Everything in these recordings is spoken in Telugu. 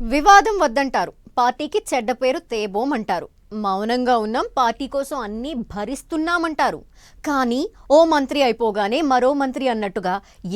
వివాదం వద్దంటారు. పార్టీకి చెడ్డ పేరు తేబోమంటారు. మౌనంగా ఉన్నాం పార్టీ కోసం అన్నీ భరిస్తున్నామంటారు. కానీ ఓ మంత్రి అయిపోగానే మరో మంత్రి అన్నట్టుగా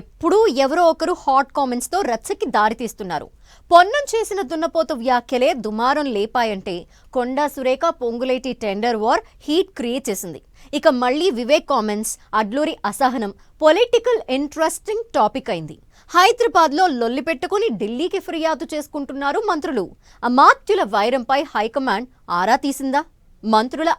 ఎప్పుడూ ఎవరో ఒకరు హాట్ కామెంట్స్తో రచ్చకి దారితీస్తున్నారు పొన్నం చేసిన దున్నపోత వ్యాఖ్యలే దుమారం లేపాయంటే Konda Surekha Ponguleti tender war heat create చేసింది. ఇక మళ్ళీ వివేక్ కామెంట్స్ అడ్లూరి అసహనం పొలిటికల్ ఇంట్రెస్టింగ్ టాపిక్ అయింది. హైదరాబాద్లో లొల్లి పెట్టుకుని ఢిల్లీకి ఫిర్యాదు చేసుకుంటున్నారు మంత్రులు. అమాత్యుల వైరంపై హైకమాండ్ ఆరా తీసిందా? మంత్రుల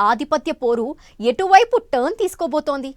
ఆధిపత్య పోరు ఎటువైపు టర్న్ తీసుకోబోతోంది?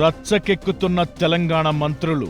రచ్చకెక్కుతున్న తెలంగాణ మంత్రులు.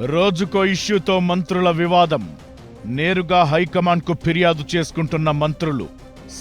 రోజుకో ఇష్యూతో మంత్రుల వివాదం. నేరుగా హైకమాండ్కు ఫిర్యాదు చేసుకుంటున్న మంత్రులు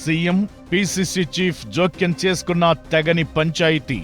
సీఎం పిసిసి చీఫ్ జోక్యం చేసుకున్న తెగని పంచాయతీ.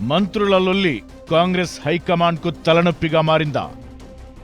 మంత్రుల లొల్లి కాంగ్రెస్ హైకమాండ్కు తలనొప్పిగా మారిందా?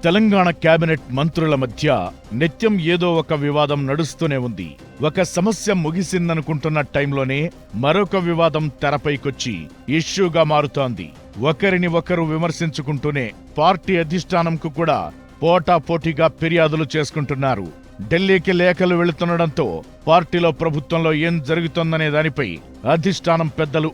తెలంగాణ కేబినెట్ మంత్రుల మధ్య నిత్యం ఏదో ఒక వివాదం నడుస్తూనే ఉంది. ఒక సమస్య ముగిసిందనుకుంటున్న టైంలోనే మరొక వివాదం తెరపైకొచ్చి ఇష్యూగా మారుతోంది. ఒకరిని ఒకరు విమర్శించుకుంటూనే పార్టీ అధిష్టానంకు కూడా పోటాపోటీగా ఫిర్యాదులు చేసుకుంటున్నారు. ఢిల్లీకి లేఖలు వెళుతుండడంతో పార్టీలో ప్రభుత్వంలో ఏం జరుగుతోందనే దానిపై అధిష్టానం పెద్దలు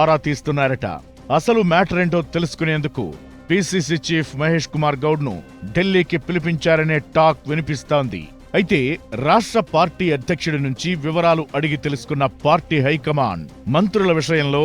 ఆరా తీస్తున్నారట. అసలు మ్యాటర్ ఏంటో తెలుసుకునేందుకు పిసిసి చీఫ్ మహేష్ కుమార్ గౌడ్ను ఢిల్లీకి పిలిపించారనే టాక్ వినిపిస్తోంది. అయితే రాష్ట్ర పార్టీ అధ్యక్షుడి నుంచి వివరాలు అడిగి తెలుసుకున్న పార్టీ హైకమాండ్ మంత్రుల విషయంలో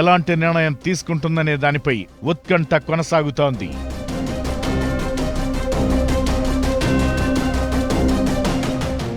ఎలాంటి నిర్ణయం తీసుకుంటుందనే దానిపై ఉత్కంఠ కొనసాగుతోంది.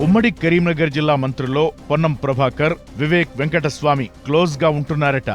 ఉమ్మడి కరీంనగర్ జిల్లా మంత్రుల్లో పొన్నం ప్రభాకర్ వివేక్ వెంకటస్వామి క్లోజ్గా ఉంటున్నారట.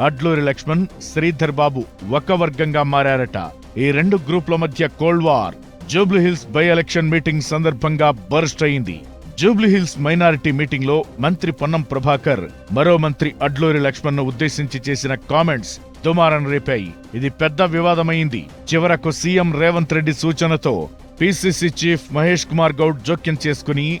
అడ్లూరి లక్ష్మణ్ శ్రీధర్ బాబు ఒక వర్గంగా మారారట. ఈ రెండు గ్రూప్ల మధ్య cold war Jubilee Hills by election meeting సందర్భంగా బర్స్ట్ అయింది. జూబ్లీహిల్స్ మైనారిటీ మీటింగ్లో మంత్రి పొన్నం ప్రభాకర్ మరో మంత్రి అడ్లూరి లక్ష్మణ్ను ఉద్దేశించి చేసిన కామెంట్స్ దుమారం రేపాయి. ఇది పెద్ద వివాదమైంది. చివరకు సీఎం రేవంత్ రెడ్డి సూచనతో పిసిసి చీఫ్ మహేష్ కుమార్ గౌడ్ జోక్యం చేసుకుని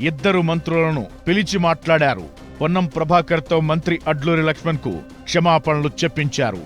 ఇద్దరు మంత్రులను పిలిచి మాట్లాడారు. పొన్నం ప్రభాకర్తో మంత్రి అడ్లూరి లక్ష్మణ్కు క్షమాపణలు చెప్పించారు.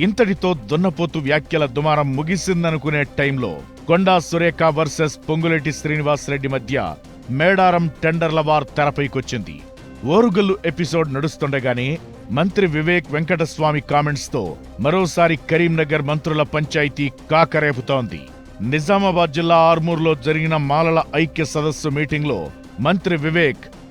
ఇంతటితో దున్నపోతు వ్యాఖ్యల దుమారం ముగిసిందనుకునే టైంలో కొండా సురేఖ వర్సెస్ పొంగులేటి శ్రీనివాసరెడ్డి మధ్య మేడారం టెండర్ల వార్ తెరపైకొచ్చింది. ఓరుగల్లు ఎపిసోడ్ నడుస్తుండగానే మంత్రి వివేక్ వెంకటస్వామి కామెంట్స్తో మరోసారి కరీంనగర్ మంత్రుల పంచాయతీ కాకరేపుతోంది. నిజామాబాద్ జిల్లా ఆర్మూర్లో జరిగిన మాలల ఐక్య సదస్సు మీటింగ్లో మంత్రి వివేక్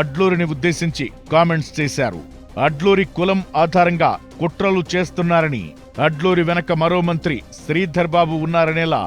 అడ్లూరిని ఉద్దేశించి కామెంట్స్ చేశారు. అడ్లూరి కులం ఆధారంగా కుట్రలు చేస్తున్నారని అడ్లూరి వెనక మరో మంత్రి శ్రీధర్ బాబు ఉన్నారనేలా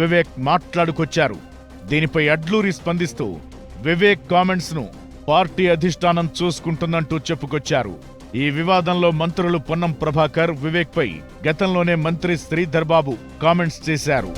వివేక్ మాట్లాడుకొచ్చారు. దీనిపై అడ్లూరి స్పందిస్తూ వివేక్ కామెంట్స్ను పార్టీ అధిష్టానం చూసుకుంటుందంటూ చెప్పుకొచ్చారు. ఈ వివాదంలో మంత్రులు పొన్నం ప్రభాకర్ వివేక్పై గతంలోనే మంత్రి శ్రీధర్ బాబు కామెంట్స్ చేశారు.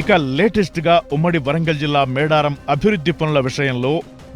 ఇక లేటెస్ట్గా ఉమ్మడి వరంగల్ జిల్లా మేడారం అభివృద్ధి పనుల విషయంలో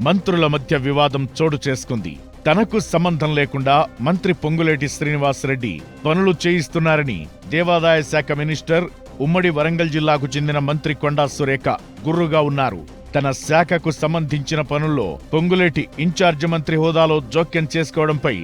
మంత్రుల మధ్య వివాదం చోటు చేసుకుంది. తనకు సంబంధం లేకుండా మంత్రి పొంగులేటి శ్రీనివాసరెడ్డి పనులు చేయిస్తున్నారని దేవాదాయ శాఖ మినిస్టర్ ఉమ్మడి వరంగల్ జిల్లాకు చెందిన మంత్రి కొండా సురేఖ గుర్రుగా ఉన్నారు. తన శాఖకు సంబంధించిన పనుల్లో పొంగులేటి ఇన్ఛార్జి మంత్రి హోదాలో జోక్యం చేసుకోవడంపై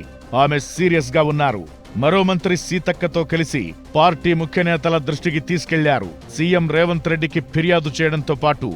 ఆమె సీరియస్గా ఉన్నారు. మరో మంత్రి సీతక్కతో కలిసి పార్టీ ముఖ్య నేతల దృష్టికి తీసుకెళ్ళారు. సీఎం రేవంత్ రెడ్డికి ఫిర్యాదు చేయడంతో పాటు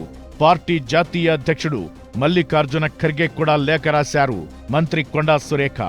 పార్టీ జాతీయ అధ్యక్షుడు మల్లికార్జున ఖర్గే కూడా లేఖ రాశారు. మంత్రి కొండా సురేఖ.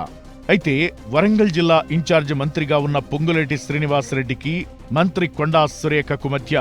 అయితే వరంగల్ జిల్లా ఇన్ఛార్జ్ మంత్రిగా ఉన్న పొంగులేటి శ్రీనివాసరెడ్డికి మంత్రి కొండా సురేఖకు మధ్య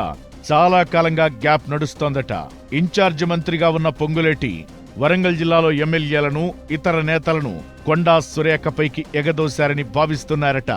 చాలా కాలంగా గ్యాప్ నడుస్తోందట. ఇన్ఛార్జ్ మంత్రిగా ఉన్న పొంగులేటి వరంగల్ జిల్లాలో ఎమ్మెల్యేలను ఇతర నేతలను కొండా సురేఖపైకి ఎగదోశారని భావిస్తున్నారట.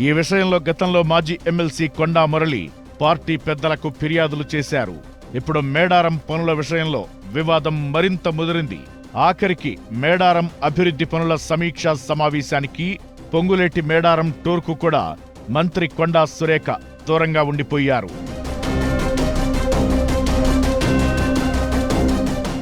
ఈ విషయంలో గతంలో మాజీ ఎమ్మెల్సీ కొండా మురళి పార్టీ పెద్దలకు ఫిర్యాదులు చేశారు. ఇప్పుడు మేడారం పనుల విషయంలో వివాదం మరింత ముదిరింది. ఆఖరికి మేడారం అభివృద్ధి పనుల సమీక్షా సమావేశానికి పొంగులేటి మేడారం టూర్కు కూడా మంత్రి కొండా సురేఖ దూరంగా ఉండిపోయారు.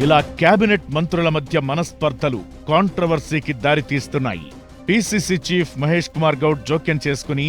ఇలా కేబినెట్ మంత్రుల మధ్య మనస్పర్ధలు కాంట్రవర్సీకి దారితీస్తున్నాయి పిసిసి చీఫ్ మహేష్ కుమార్ గౌడ్ జోక్యం చేసుకుని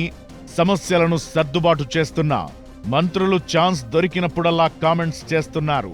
సమస్యలను సర్దుబాటు చేస్తున్నా మంత్రులు ఛాన్స్ దొరికినప్పుడల్లా కామెంట్స్ చేస్తున్నారు.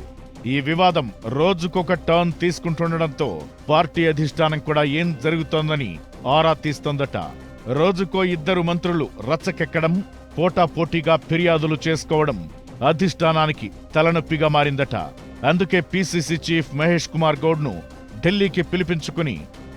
ఈ వివాదం రోజుకొక టర్న్ తీసుకుంటుండడంతో పార్టీ అధిష్టానం కూడా ఏం జరుగుతోందని ఆరా తీస్తోందట. రోజుకో ఇద్దరు మంత్రులు రచ్చకెక్కడం పోటాపోటీగా ఫిర్యాదులు చేసుకోవడం అధిష్టానానికి తలనొప్పిగా మారిందట. అందుకే పీసీసీ చీఫ్ మహేష్ కుమార్ గౌడ్ను ఢిల్లీకి పిలిపించుకుని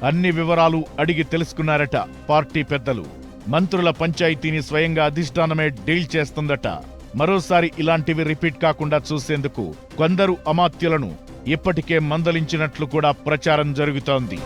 అన్ని వివరాలు అడిగి తెలుసుకున్నారట పార్టీ పెద్దలు. మంత్రుల పంచాయతీని స్వయంగా అధిష్టానమే డీల్ చేస్తుందట. మరోసారి ఇలాంటివి రిపీట్ కాకుండా చూసేందుకు కొందరు అమాత్యులను ఇప్పటికే మందలించినట్లు కూడా ప్రచారం జరుగుతోంది.